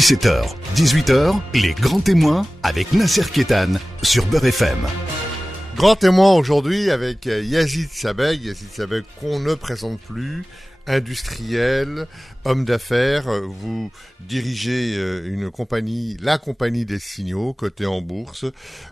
17h, 18h, les grands témoins avec Nasser Kétan sur Beurre FM. Grand témoin aujourd'hui avec Yazid Sabeg, Yazid Sabeg qu'on ne présente plus, industriel, homme d'affaires. Vous dirigez euh, une compagnie, la compagnie des signaux, cotée en bourse.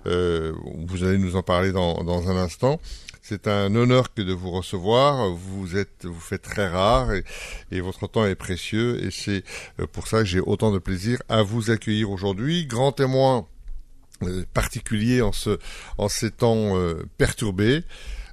Euh, vous allez nous en parler dans un instant. C'est un honneur que de vous recevoir. Vous êtes, vous faites très rare et, votre temps est précieux et c'est euh, pour ça que j'ai autant de plaisir à vous accueillir aujourd'hui. Grand témoin euh, particulier en ce, en ces temps euh, perturbés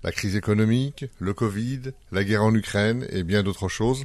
la crise économique, le Covid, la guerre en Ukraine et bien d'autres choses.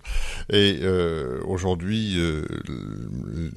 Et euh, aujourd'hui, euh,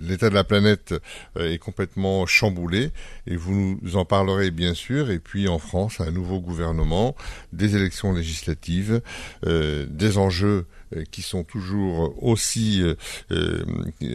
l'état de la planète euh, est complètement chamboulé et vous nous en parlerez bien sûr. Et puis en France, un nouveau gouvernement, des élections législatives, des enjeux qui sont toujours aussi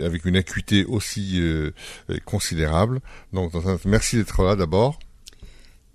avec une acuité aussi considérable. Donc merci d'être là d'abord.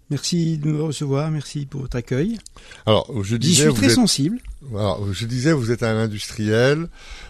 Merci de me recevoir, merci pour votre accueil. Alors, je disais, suis très sensible. Alors, je disais, vous êtes un industriel,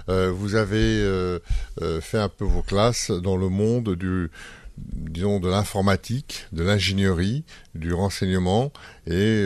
euh, vous avez euh, euh, fait un peu vos classes dans le monde du, disons, de l'informatique, de l'ingénierie, du renseignement, et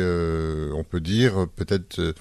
on peut dire peut-être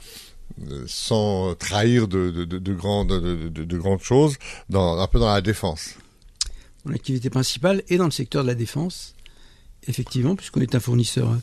sans trahir de, de, de, de grandes, de, grandes choses, dans, un peu dans la défense. Mon activité principale est dans le secteur de la défense effectivement, puisqu'on est un fournisseur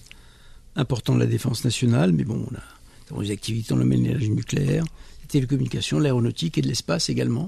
important de la défense nationale, mais bon, on a des activités dans le domaine de l'énergie nucléaire, les télécommunications, l'aéronautique et de l'espace également.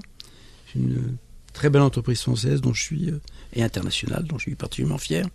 C'est une très belle entreprise française dont je suis, euh, et internationale, dont je suis particulièrement fier.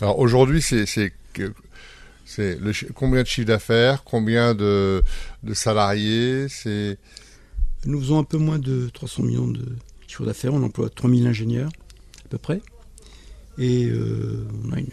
Alors aujourd'hui, c'est c'est le, combien de chiffre d'affaires, combien de, de salariés, c'est? Nous faisons un peu moins de 300 millions de chiffre d'affaires, on emploie 3000 ingénieurs à peu près. Et euh, on a une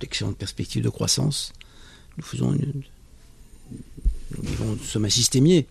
excellente perspective de croissance. Nous faisons une, nous, sommes un systémier,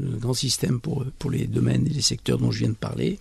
un grand système pour, pour les domaines et les secteurs dont je viens de parler.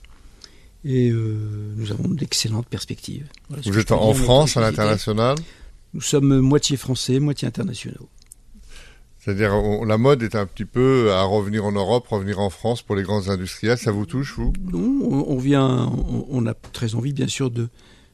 Et euh, nous avons d'excellentes perspectives. Vous êtes en France, à l'international Nous sommes moitié français, moitié internationaux. C'est-à-dire, la mode est un petit peu à revenir en Europe, revenir en France pour les grands industriels. Ça vous touche, vous? Non, on, vient, on, a très envie, bien sûr, de,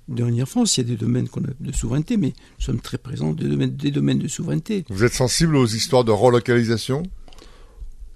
de France. Il y a des domaines de souveraineté, mais nous sommes très présents des domaines, des domaines de souveraineté. Vous êtes sensible aux histoires de relocalisation?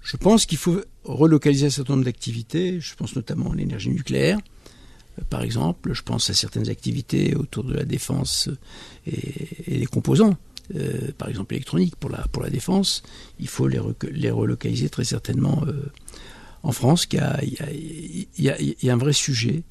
Je pense qu'il faut relocaliser un certain nombre d'activités. Je pense notamment à l'énergie nucléaire, euh, par exemple. Je pense à certaines activités autour de la défense et, les composants. Euh, par exemple électronique pour la, pour la défense, il faut les, les relocaliser très certainement euh, en France, il y, a, y, a, un vrai sujet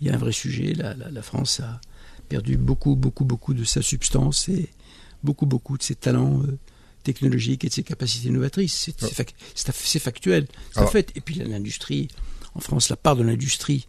il y a un vrai sujet. La, France a perdu beaucoup, beaucoup, beaucoup de sa substance et beaucoup, beaucoup de ses talents euh, technologiques et de ses capacités novatrices. C'est factuel, c'est fait. Et puis l'industrie, en France, la part de l'industrie,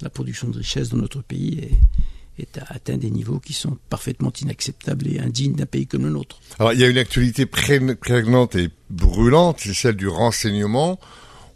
la production de richesse dans notre pays est, est atteint des niveaux qui sont parfaitement inacceptables et indignes d'un pays comme le nôtre. Alors il y a une actualité prégnante et brûlante, c'est celle du renseignement.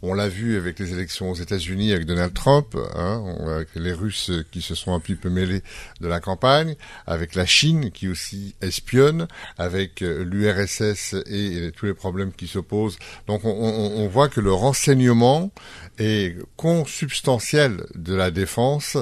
On l'a vu avec les élections aux États-Unis avec Donald Trump, hein, avec les Russes qui se sont un petit peu mêlés de la campagne, avec la Chine qui aussi espionne, avec euh, l'URSS et, tous les problèmes qui s'opposent. Donc on, voit que le renseignement est consubstantiel de la défense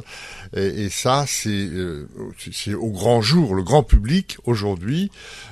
et, ça euh, c'est au grand jour, le grand public aujourd'hui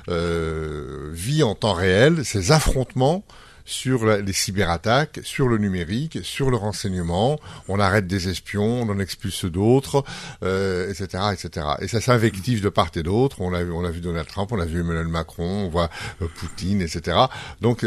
euh, vit en temps réel ces affrontements sur les cyberattaques, sur le numérique, sur le renseignement. On arrête des espions, on en expulse d'autres, euh, etc., etc. Et ça s'invective de part et d'autre. On a vu, on a vu Donald Trump, on a vu Emmanuel Macron, on voit euh, Poutine, etc. Donc,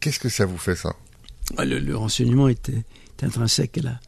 qu'est-ce que ça vous fait ça? Ah, le, renseignement est, intrinsèque à la,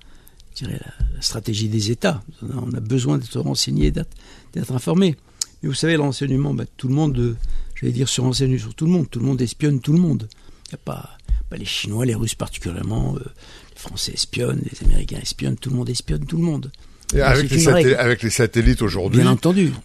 la, stratégie des États. On a besoin d'être renseigné, d'être informé. Mais vous savez, le renseignement, bah, tout le monde, j'allais dire, se renseigne sur tout le monde. Tout le monde espionne tout le monde. Il n'y a pas, les Chinois, les Russes particulièrement, euh, les Français espionnent, les Américains espionnent, tout le monde espionne tout le monde. Et avec, les satellites aujourd'hui,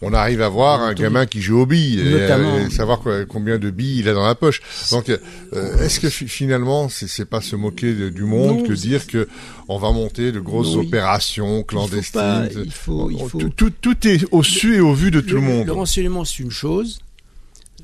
on arrive à voir un gamin qui joue aux billes et, savoir combien de billes il a dans la poche. Donc, euh, est-ce que finalement, c'est pas se moquer du monde que dire que on va monter de grosses opérations clandestines il faut, Tout, tout, est au su et au vu de tout le, monde. Le renseignement, c'est une chose.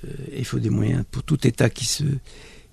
Euh, il faut des moyens pour tout État qui se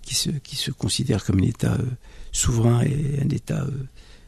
qui se, considère comme un État euh, souverain et un État euh,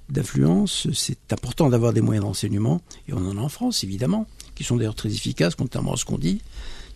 d'influence. C'est important d'avoir des moyens de renseignement, et on en a en France, évidemment, qui sont d'ailleurs très efficaces, contrairement à ce qu'on dit,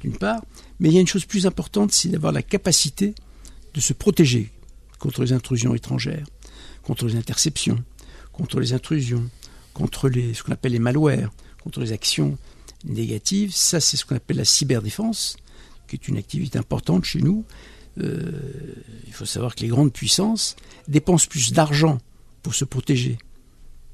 d'une part. Mais il y a une chose plus importante, c'est d'avoir la capacité de se protéger contre les intrusions étrangères, contre les interceptions, contre les intrusions, contre les, ce qu'on appelle les malwares, contre les actions négatives. Ça, c'est ce qu'on appelle la cyberdéfense, qui est une activité importante chez nous. Euh, il faut savoir que les grandes puissances dépensent plus d'argent pour se protéger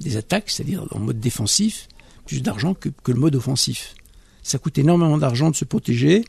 des attaques, c'est-à-dire en mode défensif, plus d'argent que, le mode offensif. Ça coûte énormément d'argent de se protéger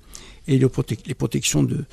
et les protections de,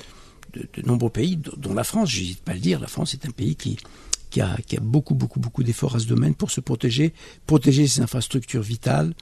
de, nombreux pays, dont la France, j'hésite pas à le dire, la France est un pays qui, qui a, beaucoup, beaucoup, beaucoup d'efforts à ce domaine pour se protéger, protéger ses infrastructures vitales,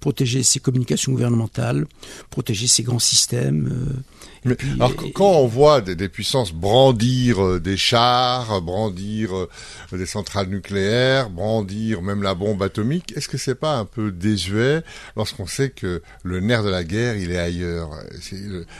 protéger ses communications gouvernementales, protéger ses grands systèmes. Euh, alors, quand on voit des, puissances brandir euh, des chars, brandir euh, des centrales nucléaires, brandir même la bombe atomique, est-ce que c'est pas un peu désuet lorsqu'on sait que le nerf de la guerre, il est ailleurs?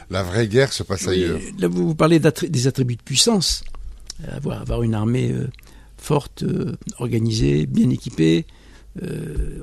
La vraie guerre se passe ailleurs. Là, vous, parlez des attributs de puissance. Avoir, avoir une armée forte, euh, organisée, bien équipée. Euh,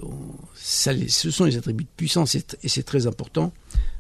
ce sont les attributs de puissance et, c'est très important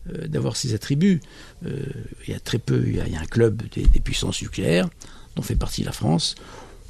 euh, d'avoir ces attributs. il y a très peu, il y a, un club des, puissances nucléaires dont fait partie la France.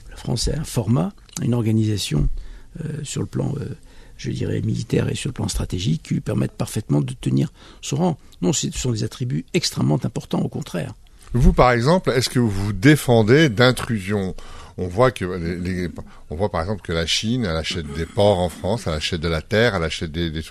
La France a un format, une organisation sur le plan, je dirais, militaire et sur le plan stratégique qui lui permettent parfaitement de tenir son rang. Non, ce sont des attributs extrêmement importants, au contraire. Vous, par exemple, est-ce que vous vous défendez d'intrusion on voit que on voit par exemple que la Chine, elle achète des ports en France, elle achète de la terre, elle achète des, des.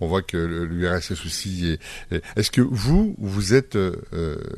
On voit que l'URSS aussi. Est, est-ce que vous, vous êtes, euh,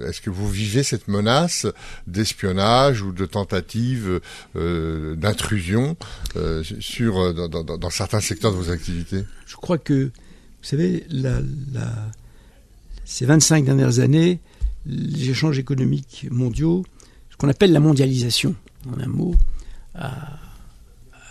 est-ce que vous vivez cette menace d'espionnage ou de tentative euh, d'intrusion euh, sur dans, certains secteurs de vos activités? Je crois que, vous savez, la, la, ces 25 dernières années, les échanges économiques mondiaux, ce qu'on appelle la mondialisation, en un mot, a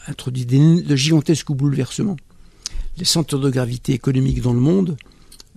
introduit de gigantesques bouleversements. Les centres de gravité économiques dans le monde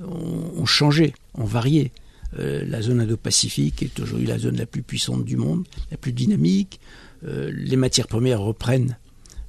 ont, changé, ont varié. Euh, la zone Indo-Pacifique est aujourd'hui la zone la plus puissante du monde, la plus dynamique. Euh, les matières premières reprennent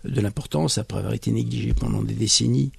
de l'importance après avoir été négligées pendant des décennies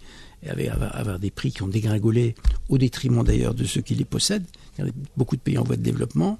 et avoir, avoir, des prix qui ont dégringolé au détriment d'ailleurs de ceux qui les possèdent. Il y a beaucoup de pays en voie de développement.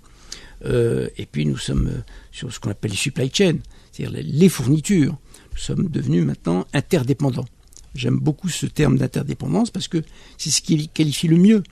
Euh, et puis nous sommes euh, sur ce qu'on appelle les supply chains, c'est-à-dire les fournitures. Nous sommes devenus maintenant interdépendants. J'aime beaucoup ce terme d'interdépendance parce que c'est ce qui qualifie le mieux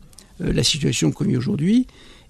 euh, la situation qu'on vit aujourd'hui.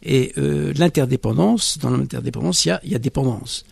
Et l'interdépendance, dans l'interdépendance, il y a, dépendance.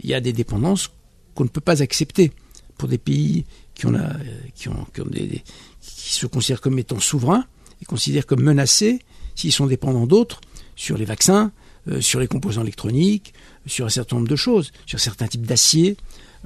Il y a des dépendances qu'on ne peut pas accepter pour des pays qui, ont ont, qui, se considèrent comme étant souverains et considèrent comme menacés s'ils sont dépendants d'autres sur les vaccins, sur les composants électroniques, sur un certain nombre de choses, sur certains types d'acier,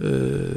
euh,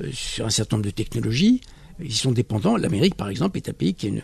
euh, sur un certain nombre de technologies. Ils sont dépendants. L'Amérique, par exemple, est un pays qui a une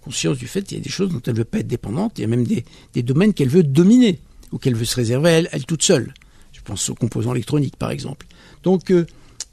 conscience du fait qu'il y a des choses dont elle ne veut pas être dépendante. Il y a même des, domaines qu'elle veut dominer ou qu'elle veut se réserver à elle, toute seule. Je pense aux composants électroniques, par exemple. Donc,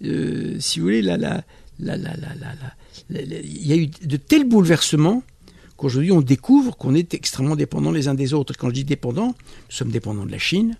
si vous voulez, là, là, là, là, là, il y a eu de tels bouleversements qu'aujourd'hui on découvre qu'on est extrêmement dépendants les uns des autres. Quand je dis dépendants, nous sommes dépendants de la Chine.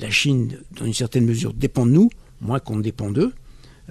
La Chine, dans une certaine mesure, dépend de nous, moins qu'on dépend d'eux,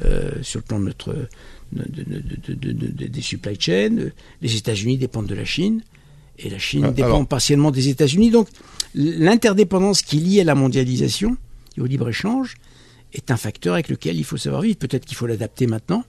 euh, sur le plan de notre, des supply chains. Les États-Unis dépendent de la Chine, et la Chine ah, dépend partiellement des États-Unis. Donc l'interdépendance qui est liée à la mondialisation et au libre-échange est un facteur avec lequel il faut savoir vivre. Peut-être qu'il faut l'adapter maintenant,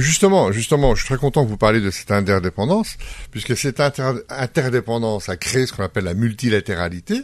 justement, justement, je suis très content que vous parliez de cette interdépendance, puisque cette interdépendance a créé ce qu'on appelle la multilatéralité,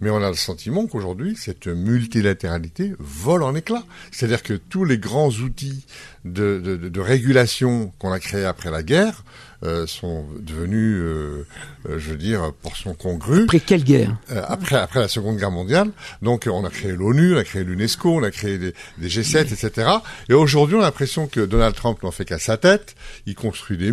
mais on a le sentiment qu'aujourd'hui, cette multilatéralité vole en éclats. C'est-à-dire que tous les grands outils de régulation qu'on a créés après la guerre euh, sont devenus, euh, euh, je veux dire, portions congrues. Après quelle guerre? Après après la Seconde Guerre mondiale. Donc on a créé l'ONU, on a créé l'UNESCO, on a créé des, des G7, etc. Et aujourd'hui, on a l'impression que Donald Trump n'en fait qu'à sa tête. Il construit des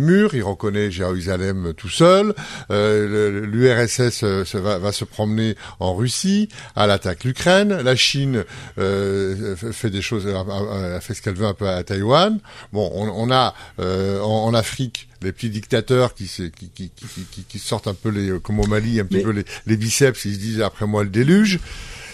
murs, il reconnaît Jérusalem tout seul. L'URSS va, va, se promener en Russie, elle attaque l'Ukraine. La Chine fait des choses, a, fait ce qu'elle veut un peu à Taïwan. Bon, on, on a en, en Afrique les petits dictateurs qui, qui, qui, qui, qui sortent un peu les, comme au Mali, un petit peu les, les, biceps, ils se disent après moi le déluge.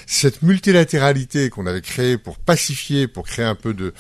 Cette multilatéralité qu'on avait créée pour pacifier, pour créer un peu de,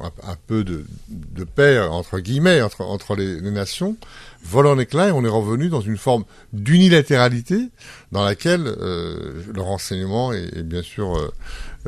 un, peu de, de, paix entre guillemets entre, entre les, nations vole en éclat et on est revenu dans une forme d'unilatéralité dans laquelle euh, le renseignement est, bien sûr euh,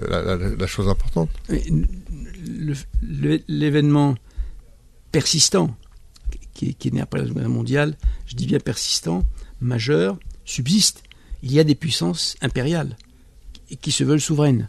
la, la, chose importante. L'événement persistant qui, qui est né après la Seconde Guerre mondiale, je dis bien persistant, majeur, subsiste. Il y a des puissances impériales qui se veulent souveraines.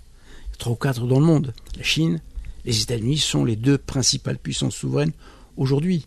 Trois ou quatre dans le monde. La Chine, les États-Unis sont les deux principales puissances souveraines aujourd'hui.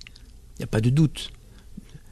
Il n'y a pas de doute.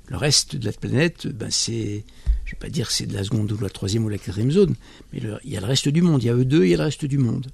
Le reste de la planète, ben c'est, je ne vais pas dire que c'est de la seconde ou de la troisième ou de la quatrième zone, mais il y a le reste du monde. Il y a eux deux, il y a le reste du monde.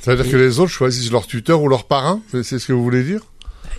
Ça veut dire que les autres choisissent leur tuteur ou leur parrain C'est ce que vous voulez dire?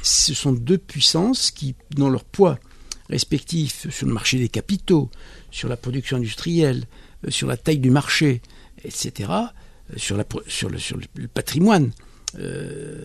Ce sont deux puissances qui, dans leur poids respectif sur le marché des capitaux, sur la production industrielle, euh, sur la taille du marché, etc., euh, sur, le, patrimoine euh,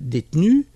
détenu,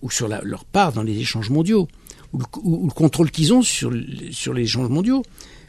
ou sur leur part dans les échanges mondiaux, ou le, contrôle qu'ils ont sur les échanges mondiaux,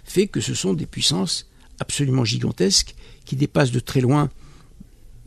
fait que ce sont des puissances absolument gigantesques qui dépassent de très loin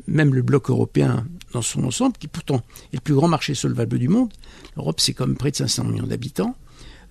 même le bloc européen dans son ensemble, qui pourtant est le plus grand marché solvable du monde. L'Europe, c'est comme près de 500 millions d'habitants.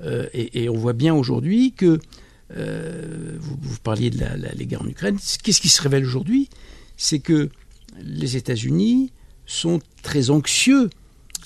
Euh, et, on voit bien aujourd'hui que, euh, vous, parliez de la, guerre en Ukraine, qu'est-ce qui se révèle aujourd'hui C'est que les États-Unis sont très anxieux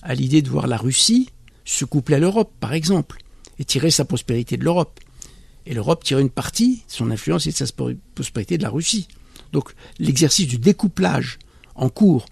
à l'idée de voir la Russie se coupler à l'Europe, par exemple, et tirer sa prospérité de l'Europe. Et l'Europe tire une partie de son influence et de sa prospérité de la Russie. Donc l'exercice du découplage en cours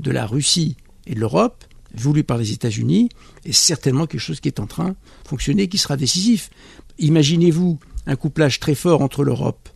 de la Russie et de l'Europe voulu par les États-Unis est certainement quelque chose qui est en train de fonctionner, qui sera décisif. Imaginez-vous un couplage très fort entre l'Europe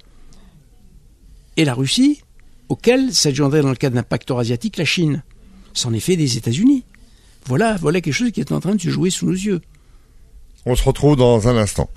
et la Russie, auquel s'adjoindrait dans le cadre d'un pacte asiatique la Chine. C'en est fait des États-Unis. Voilà, voilà quelque chose qui est en train de se jouer sous nos yeux. On se retrouve dans un instant.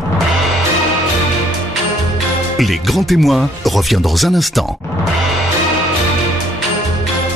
Les grands témoins revient dans un instant.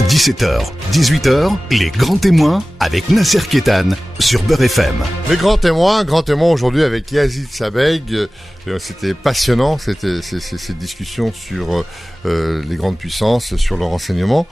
17h, 18h, les grands témoins avec Nasser Kétan sur Beurre FM. Les grands témoins, grands témoins aujourd'hui avec Yazid Sabeg. Euh, c'était passionnant, c'était ces discussions sur euh, les grandes puissances, sur le renseignement.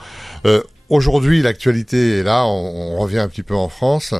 Euh, aujourd'hui, l'actualité est là, on, revient un petit peu en France.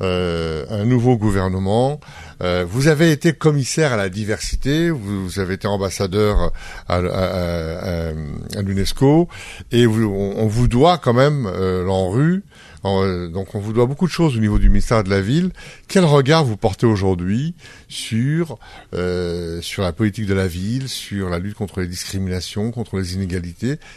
un nouveau gouvernement, euh, vous avez été commissaire à la diversité, vous, avez été ambassadeur à, à, à, l'UNESCO, et on, vous doit quand même euh, l'ANRU. donc on vous doit beaucoup de choses au niveau du ministère de la Ville. Quel regard vous portez aujourd'hui sur euh, sur la politique de la ville, sur la lutte contre les discriminations, contre les inégalités?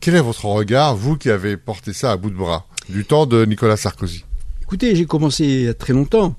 Quel est votre regard, vous qui avez porté ça à bout de bras, du temps de Nicolas Sarkozy Écoutez, j'ai commencé il y a très longtemps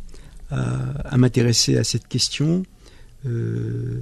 à, m'intéresser à cette question euh,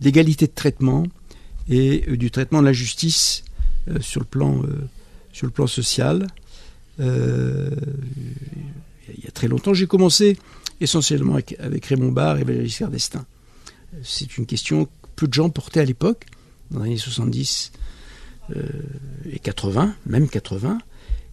d'égalité de traitement et euh, du traitement de la justice euh, sur, le plan, sur le plan social. il y a très longtemps, j'ai commencé essentiellement avec, Raymond Barre et Valéry Giscard d'Estaing. C'est une question que peu de gens portaient à l'époque, dans les années 70 et 80, même 80.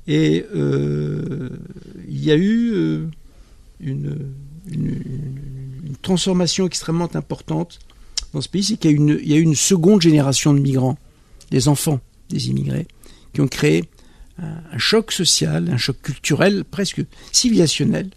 Et il y a eu une, transformation extrêmement importante dans ce pays, c'est qu'il y, a eu une seconde génération de migrants, des enfants des immigrés, qui ont créé un, choc social, un choc culturel, presque civilisationnel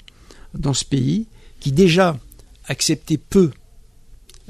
dans ce pays, qui déjà acceptait peu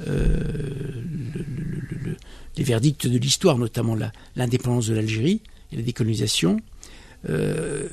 euh, les verdicts de l'histoire, notamment l'indépendance de l'Algérie et la décolonisation. Euh,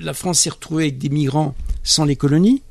la France s'est retrouvée avec des migrants sans les colonies.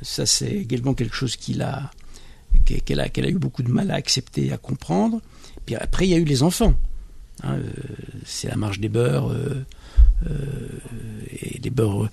Ça, c'est également quelque chose qu'elle a, qu'elle a, a, eu beaucoup de mal à accepter, à comprendre. Puis après, il y a eu les enfants. Hein, euh, c'est la marche des beurs, euh, euh, et les beurs,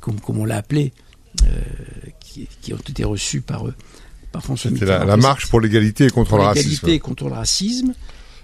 comme, on l'a appelé, qui, ont été reçus par, par François Mitterrand. C'était la, marche pour l'égalité et contre le racisme. L'égalité et contre le racisme,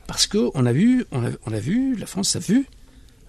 parce qu'on a vu, on a, on a vu, la France a vu,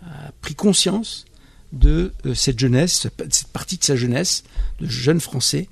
a pris conscience de euh, cette jeunesse, cette partie de sa jeunesse, de jeunes Français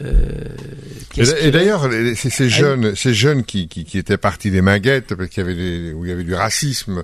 et, d'ailleurs, ces, jeunes, ces jeunes qui, qui, qui, étaient partis des maguettes parce qu'il y avait des, où il y avait du racisme,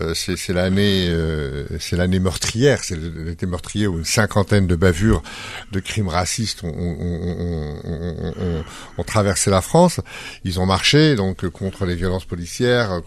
euh, c'est l'année, euh, c'est l'année meurtrière, c'est l'été meurtrier où une cinquantaine de bavures, de crimes racistes ont, ont, ont, ont, traversé la France. Ils ont marché donc contre les violences policières.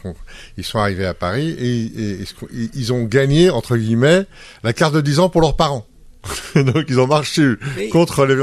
ils sont arrivés à Paris et, et, et, ils ont gagné entre guillemets la carte de 10 ans pour leurs parents. Donc ils ont marché contre les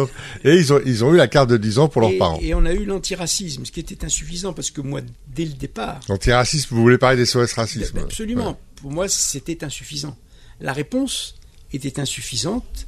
et ils ont ils ont eu la carte de 10 ans pour leurs parents. Et on a eu l'antiracisme, ce qui était insuffisant parce que moi dès le départ. L'antiracisme, vous voulez parler des SOS racisme Absolument. Pour moi, c'était insuffisant. La réponse était insuffisante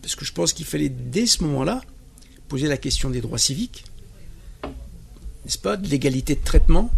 parce que je pense qu'il fallait dès ce moment-là poser la question des droits civiques, n'est-ce pas, de l'égalité de traitement,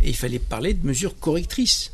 et il fallait parler de mesures correctrices.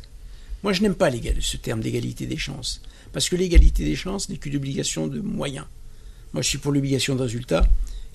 Moi, je n'aime pas ce terme d'égalité des chances. Parce que l'égalité des chances n'est qu'une obligation de moyens. Moi, je suis pour l'obligation de résultat,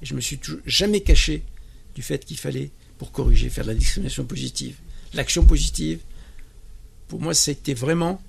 et je me suis jamais caché du fait qu'il fallait, pour corriger, faire de la discrimination positive. L'action positive, pour moi, c'était vraiment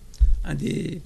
un des,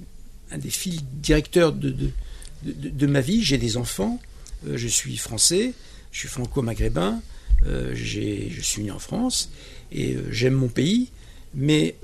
un des fils directeurs de, ma vie. J'ai des enfants, euh, je suis français, je suis franco-maghrébin, euh, je suis né en France, et euh, j'aime mon pays, mais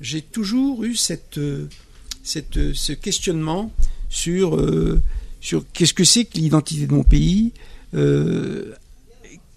j'ai toujours eu cette cette, ce questionnement sur, euh, sur qu'est-ce que c'est que l'identité de mon pays, euh,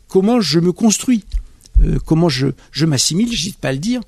comment je me construis, euh, comment je, je m'assimile, j'hésite pas à le dire,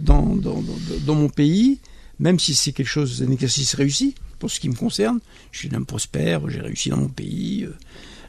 dans, dans, dans, mon pays, même si c'est quelque chose, un exercice réussi, pour ce qui me concerne. Je suis un homme prospère, j'ai réussi dans mon pays,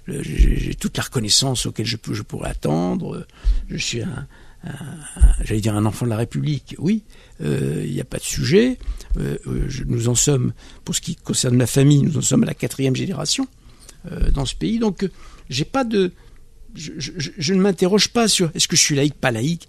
j'ai toute la reconnaissance auquel je, je pourrais attendre, je suis un, j'allais dire un enfant de la République, oui, il n'y a pas de sujet. Euh, euh, nous en sommes, pour ce qui concerne ma famille, nous en sommes à la quatrième génération euh, dans ce pays. Donc, j'ai pas de, je, ne m'interroge pas sur est-ce que je suis laïque, pas laïque.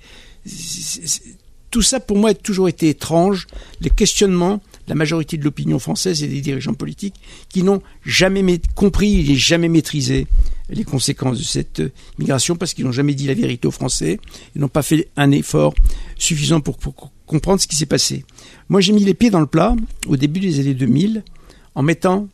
tout ça, pour moi, a toujours été étrange. Les questionnements, la majorité de l'opinion française et des dirigeants politiques qui n'ont jamais compris et jamais maîtrisé les conséquences de cette migration parce qu'ils n'ont jamais dit la vérité aux Français. Ils n'ont pas fait un effort suffisant pour comprendre ce qui s'est passé. Moi, j'ai mis les pieds dans le plat au début des années 2000 en mettant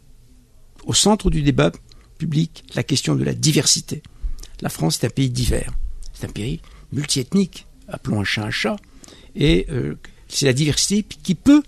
au centre du débat public la question de la diversité. La France est un pays divers, c'est un pays multiethnique, appelons un chat un chat, et euh, c'est la diversité qui peut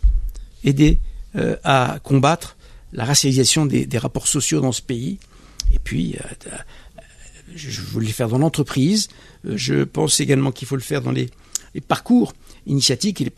aider euh, à combattre la racialisation des, rapports sociaux dans ce pays. Et puis, euh, je voulais le faire dans l'entreprise. je pense également qu'il faut le faire dans les parcours initiatiques et les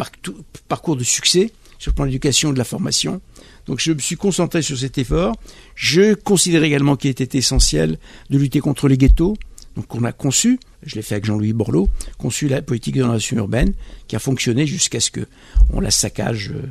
parcours de succès sur le plan de l'éducation et de la formation. Donc je me suis concentré sur cet effort. Je considère également qu'il était essentiel de lutter contre les ghettos. Donc on a conçu, je l'ai fait avec Jean-Louis Borloo, conçu la politique de relation urbaine qui a fonctionné jusqu'à ce que on la saccage euh,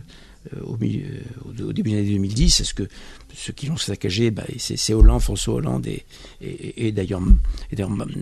au, milieu, au, début de l'année 2010. Est-ce que ceux qui l'ont saccagé, bah, c'est Hollande, François Hollande et, d'ailleurs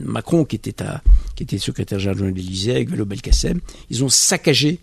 Macron qui était, secrétaire général de l'Élysée avec Velo Belkacem. Ils ont saccagé,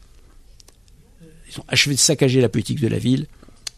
ils ont achevé de saccager la politique de la ville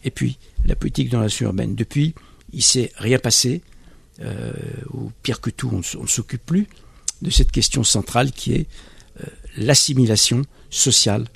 et puis la politique de la urbaine. Depuis, il s'est rien passé, euh, ou pire que tout, on ne s'occupe plus de cette question centrale qui est euh, l'assimilation sociale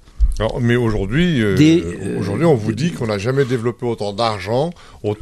mais aujourd'hui, euh, euh, aujourd'hui, on vous dit qu'on n'a jamais développé autant d'argent,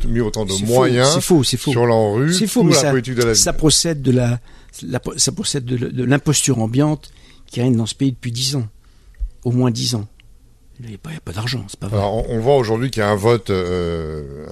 mis autant de moyens faux, faux, sur l'ANRU C'est faux, mais ça, ça procède de la, ça procède de l'imposture ambiante qui règne dans ce pays depuis dix ans, au moins dix ans. Il n'y a pas, d'argent, c'est pas vrai. Alors, on, voit aujourd'hui qu'il y a un vote euh,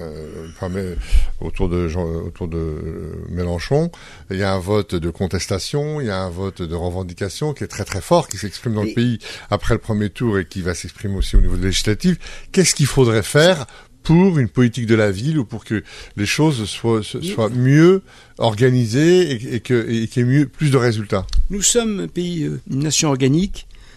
euh autour de Jean, autour de Mélenchon. Il y a un vote de contestation, il y a un vote de revendication qui est très très fort, qui s'exprime dans le pays après le premier tour et qui va s'exprimer aussi au niveau législatif. Qu'est-ce qu'il faudrait faire pour une politique de la ville ou pour que les choses soient, soient mieux organisées et, et que et qu'il y ait mieux, plus de résultats? Nous sommes un pays, euh, une nation organique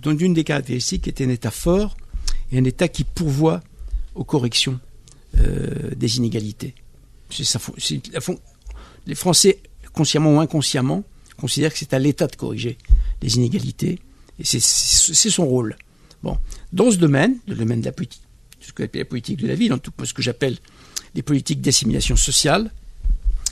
dont une des caractéristiques est un État fort et un État qui pourvoit aux corrections euh, des inégalités. Ça, les Français, consciemment ou inconsciemment, considèrent que c'est à l'État de corriger les inégalités, et c'est son rôle. Bon, dans ce domaine, le domaine de la politique, ce que la politique de la ville, en tout cas ce que j'appelle les politiques d'assimilation sociale,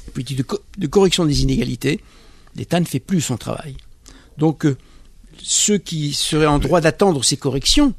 les politiques de, correction des inégalités, l'État ne fait plus son travail. Donc, euh, ceux qui seraient en droit d'attendre ces corrections,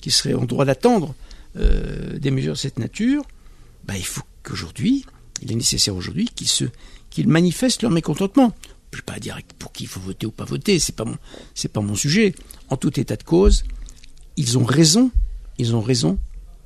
qui seraient en droit d'attendre euh, des mesures de cette nature, bah, il faut qu'aujourd'hui, il est nécessaire aujourd'hui qu'ils se, qu'ils manifestent leur mécontentement. Je ne vais pas dire pour qui il faut voter ou pas voter, c'est pas mon, c'est pas mon sujet. En tout état de cause, ils ont raison, ils ont raison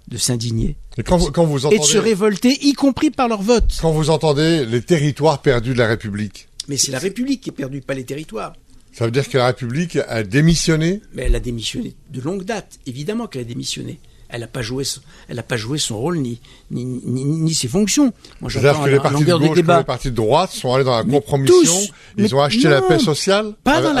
de s'indigner Et quand vous, quand vous et de se révolter, y compris par leur vote. quand vous entendez les territoires perdus de la République, Mais c'est la République qui est perdue, pas les territoires. Ça veut dire que la République a démissionné Mais elle a démissionné de longue date, évidemment qu'elle a démissionné. Elle n'a pas joué son, elle a pas joué son rôle ni ni, ni, ni ses fonctions. Moi, C'est-à-dire que les partis de gauche les partis de droite sont allés dans la Mais compromission, tous, ils ont acheté la paix sociale Pas avec- dans la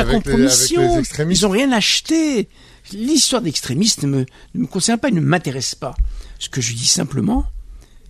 avec les- compromission. avec les extrémistes. Ils n'ont rien acheté. L'histoire d'extrémistes ne me, ne me concerne pas, et ne m'intéresse pas. Ce que je dis simplement,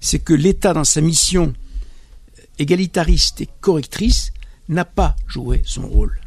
c'est que l'État, dans sa mission égalitariste et correctrice, n'a pas joué son rôle.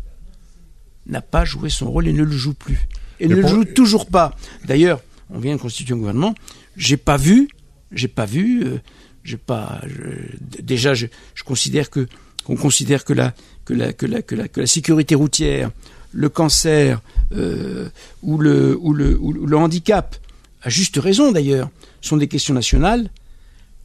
N'a pas joué son rôle et ne le joue plus. Et Mais ne pour- le joue toujours pas. D'ailleurs, on vient de constituer un gouvernement. J'ai pas vu, j'ai pas vu, euh, j'ai pas. je- d- déjà, je, je considère que qu'on considère que la que la que la que la que la sécurité routière, le cancer euh, ou le ou le ou le handicap, à juste raison d'ailleurs, sont des questions nationales.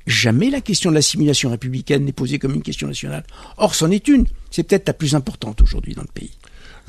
Jamais la question de l'assimilation républicaine n'est posée comme une question nationale. Or, c'en est une. C'est peut-être la plus importante aujourd'hui dans le pays.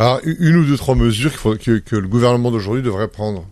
Alors, une ou deux, trois mesures faut- que, que le gouvernement d'aujourd'hui devrait prendre.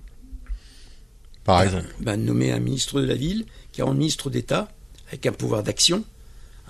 Par exemple. ben, nommer un ministre de la ville qui est un ministre d'État avec un pouvoir d'action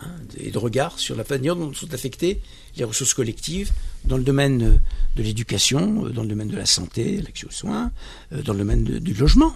hein, et de regard sur la manière dont sont affectées les ressources collectives dans le domaine euh, de l'éducation, euh, dans le domaine de la santé, l'accès aux soins, euh, dans le domaine de- du logement.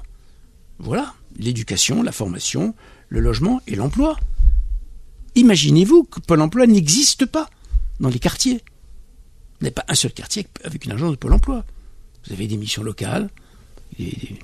Voilà, l'éducation, la formation, le logement et l'emploi. Imaginez-vous que Pôle emploi n'existe pas dans les quartiers. N'y a pas un seul quartier avec une agence de Pôle emploi. Vous avez des missions locales, des-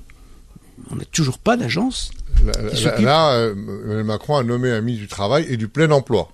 on n'a toujours pas d'agence. Là, là, euh, Macron a nommé un ministre du Travail et du plein emploi.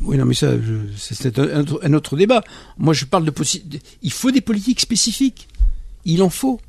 Oui, non, mais ça, c'est un, autre- un autre débat. Moi, je parle de de- Il faut des politiques spécifiques. Il en faut.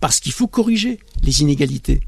Parce qu'il faut corriger les inégalités.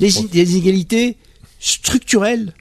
Les inégalités structurelles.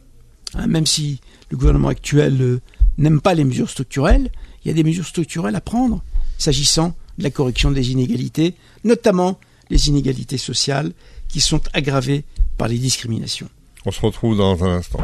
Hein, même si le gouvernement actuel euh, n'aime pas les mesures structurelles, il y a des mesures structurelles à prendre s'agissant de la correction des inégalités, notamment les inégalités sociales qui sont aggravées par les discriminations. On se retrouve dans un instant.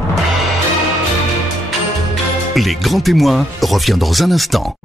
Les grands témoins revient dans un instant.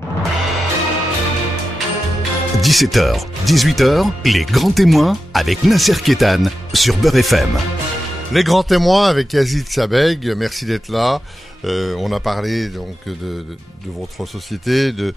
17h, 18h, les grands témoins avec Nasser Kétan sur Beurre FM. Les grands témoins avec Yazid Sabeg, merci d'être là. Euh, on a parlé donc de, votre société, de,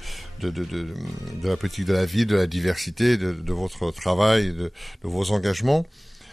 la politique de la vie, de la diversité, de, votre travail, de, vos engagements.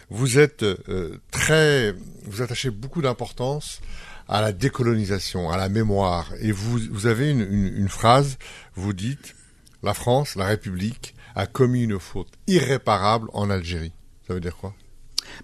Vous êtes euh, très, vous attachez beaucoup d'importance à la décolonisation, à la mémoire. Et vous, avez une, une, phrase, vous dites, la France, la République, a commis une faute irréparable en Algérie. Ça veut dire quoi?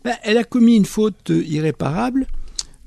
Ben, elle a commis une faute irréparable.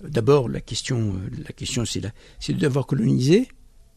D'abord, la question, euh, la question, c'est d'avoir colonisé.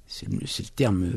C'est le, terme euh,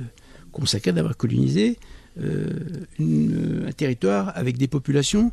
consacré d'avoir colonisé euh, un territoire avec des populations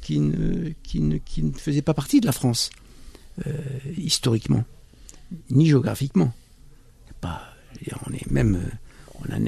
qui, ne, faisaient pas partie de la France historiquement, ni géographiquement. Pas, on est même, on a un-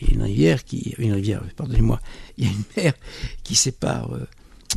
il y a une rivière qui, une rivière, pardonnez-moi, il y a une mer qui sépare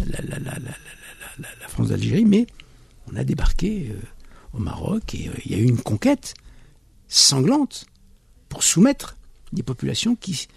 la France d'Algérie, mais on a débarqué euh, au Maroc et euh, il y a eu une conquête sanglante pour soumettre des populations qui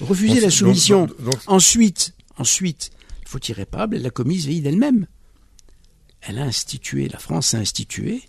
refusaient la soumission. donc- donc- Ensuite, ensuite, il faut tirer irréparable, elle l'a commise d'elle-même. Elle a institué, la France a institué,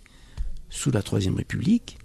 sous la Troisième République,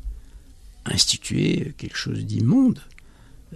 a institué quelque chose d'immonde,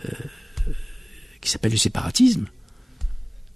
euh, qui s'appelle le séparatisme.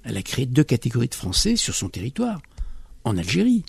Elle a créé deux catégories de Français sur son territoire, en Algérie.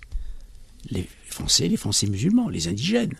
Les Français, les Français musulmans, les indigènes.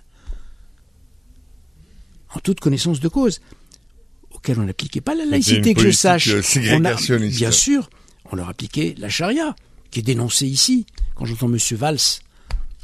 En toute connaissance de cause, auquel on n'appliquait pas la laïcité, que je sache. euh, On a- ségrégationniste. bien sûr, on leur appliquait la charia, qui est dénoncée ici. Quand j'entends M. Valls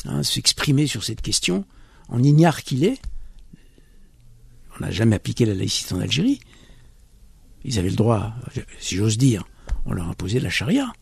hein, s'exprimer sur cette question, en ignare qu'il est, on n'a jamais appliqué la laïcité en Algérie. Ils avaient le droit, si j'ose dire, on leur imposait la charia.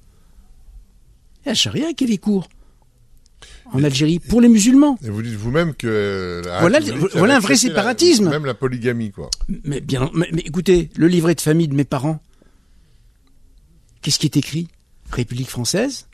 Et la charia qui est les cours en Algérie pour les musulmans. Et vous dites vous-même que euh, la Voilà- voilà un vrai la- séparatisme. même la polygamie, quoi. Mais bien, mais, mais écoutez, le livret de famille de mes parents, qu'est-ce qui est écrit? République française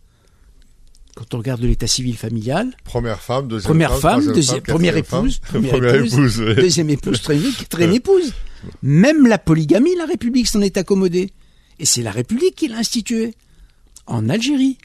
quand on regarde l'état civil familial, première femme, deuxième première femme, femme, deuxième, première épouse, première, épouse, deuxième épouse, troisième épouse. Même la polygamie, la République s'en est accommodée. Et c'est la République qui l'a instituée. En Algérie.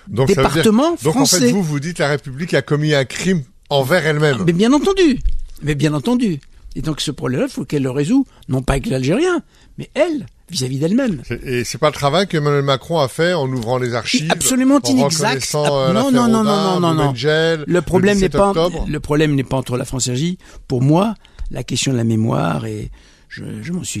Donc, Département donc français. en fait, vous, vous dites la République a commis un crime envers elle-même. Mais bien entendu. Mais bien entendu. Et donc ce problème-là, il faut qu'elle le résout, non pas avec l'Algérien, mais elle, vis-à-vis d'elle-même. Et c'est pas le travail qu'Emmanuel Macron a fait en ouvrant les archives, absolument en inexact. euh, non, non, non, non, non, non, Le problème n'est pas, octobre. le problème n'est pas entre la France et l'Algérie. Pour moi, la question de la mémoire et je, je m'en suis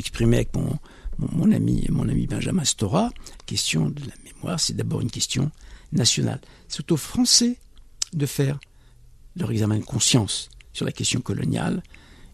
exprimé avec mon, mon, mon ami, mon ami Benjamin Stora. La question de la mémoire, c'est d'abord une question nationale. C'est aux Français de faire leur examen de conscience sur la question coloniale.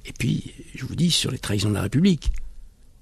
Et puis, je vous dis, sur les trahisons de la République.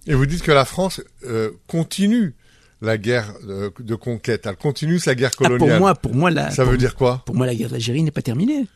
Et vous dites que la France euh, continue la guerre de, de conquête. Elle continue sa guerre Ah, coloniale. pour moi, pour moi, la, Ça pour- veut dire quoi? Pour moi, la guerre d'Algérie n'est pas terminée.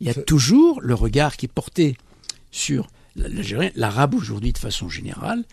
Il y a toujours le regard qui est porté sur l'Algérien, l'arabe aujourd'hui de façon générale,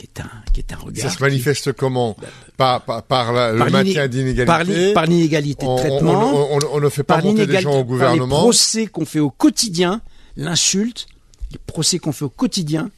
qui est un, qui est un regard. Ça se manifeste comment par, par, par la- qui- par le maintien l'iné- par l'inégalité de on- traitement, on- on- on ne fait pas monter des gens au par les gouvernement. procès qu'on fait au quotidien, l'insulte, les procès qu'on fait au quotidien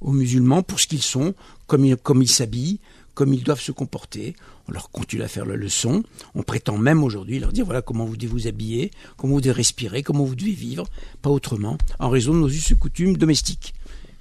aux musulmans pour ce qu'ils sont, comme ils, comme ils s'habillent, comme ils doivent se comporter. On leur continue à faire la leçon. On prétend même aujourd'hui leur dire voilà comment vous devez vous habiller, comment vous devez respirer, comment vous devez vivre, pas autrement, en raison de nos us et coutumes domestiques.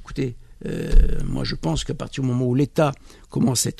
Écoutez, euh, moi je pense qu'à partir du moment où l'État commence à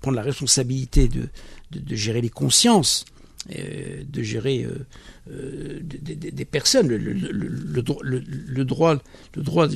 prendre la responsabilité de, gérer les consciences, euh, de gérer euh, des, personnes, le, le- le- le dro- le- le droit, le droit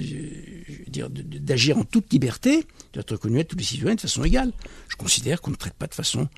d'agir en toute liberté, doit être reconnu à tous les citoyens de façon égale. Je considère qu'on ne traite pas de façon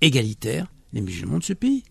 égalitaire les musulmans de ce pays.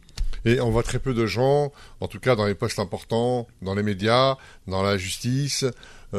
Et on voit très peu de gens, en tout cas dans les postes importants, dans les médias, dans la justice,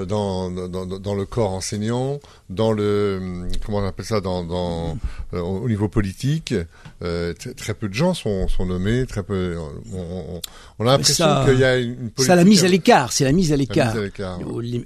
dans, dans, le corps enseignant, dans le hum, comment on appelle ça, dans, dans euh, au niveau politique. euh, très peu de gens sont, sont nommés, très peu. On, a l'impression qu'il y a une, politique. Ça, la mise à l'écart, c'est la mise à l'écart.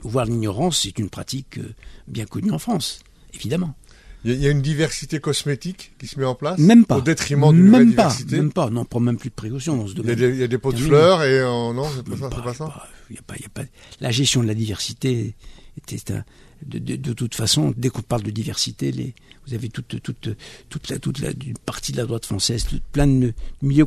Voir l'ignorance, c'est une pratique euh, bien connue en France, évidemment. Il y, a, il y a une diversité cosmétique qui se met en place, Même pas. au détriment d'une même pas, diversité. même pas. Non, on prend même plus de précautions dans ce Il y, a domaine. des, il y a des pots de fleurs et euh, non, c'est pas pas ça. pas- y a pas- y a pas- La gestion de la diversité était un, de, de, de toute façon, dès qu'on parle de diversité, les, vous avez toute, toute, toute, la, toute la, une partie de la droite française, toute- plein de milieux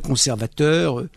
conservateurs euh,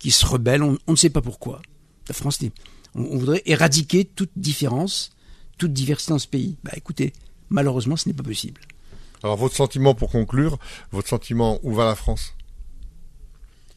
qui se rebellent. On, on ne sait pas pourquoi. La France, on, on voudrait éradiquer toute différence, toute diversité dans ce pays. Bah écoutez, malheureusement, ce n'est pas possible. Alors votre sentiment pour conclure, votre sentiment où va la France?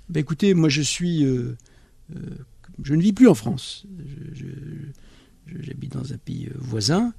Ben écoutez, moi je suis, euh, euh, je ne vis plus en France. J'habite dans un pays euh, voisin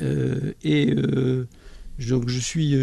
euh, et donc je suis,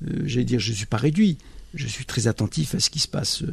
j'allais dire, je suis pas réduit. Je suis très attentif à ce qui se passe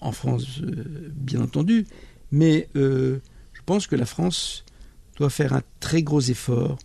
en France, bien entendu, mais je pense que la France doit faire un très gros effort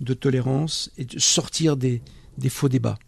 de tolérance et de sortir des, faux débats.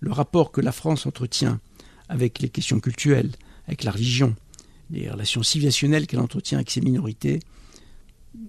Le rapport que la France entretient avec les questions culturelles, avec la religion, les relations civilisationnelles qu'elle entretient avec ses minorités,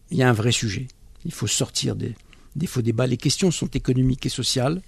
il y a un vrai sujet. Il faut sortir des, des faux débats. Les questions sont économiques et sociales.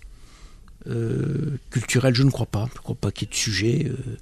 Euh, culturelles, je ne crois pas. Je ne crois pas qu'il y ait de sujet. euh,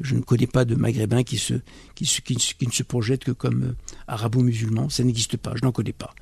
je ne connais pas de maghrébins qui, ne se- projettent que comme euh, arabo-musulmans. Ça n'existe pas. Je n'en connais pas.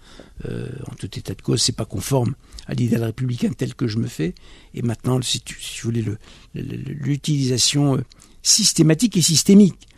Euh, en tout état de cause, c'est pas conforme à l'idéal républicain tel que je me fais. Et maintenant, si, si vous voulez, le- le- le- l'utilisation euh, systématique et systémique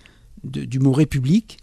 du mot république,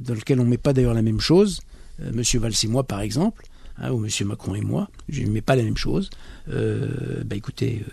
dans lequel on ne met pas d'ailleurs la même chose, euh, Monsieur Valls et moi par exemple, hein, ou Monsieur Macron et moi, je ne mets pas la même chose, bah écoutez,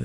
euh,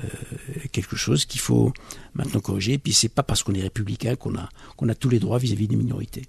quelque chose qu'il faut maintenant corriger, et puis c'est pas parce qu'on est républicain qu'on a, qu'on a tous les droits vis-à-vis des minorités.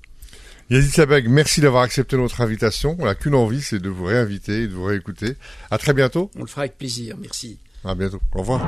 Yazid Sabeg, merci d'avoir accepté notre invitation. On n'a qu'une envie, c'est de vous réinviter et de vous réécouter. À très bientôt. On le fera avec plaisir, merci. À bientôt. Au revoir.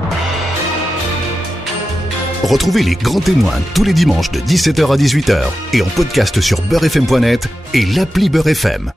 Retrouvez les grands témoins tous les dimanches de 17h à 18h et en podcast sur beurrefm.net et l'appli Beurre FM.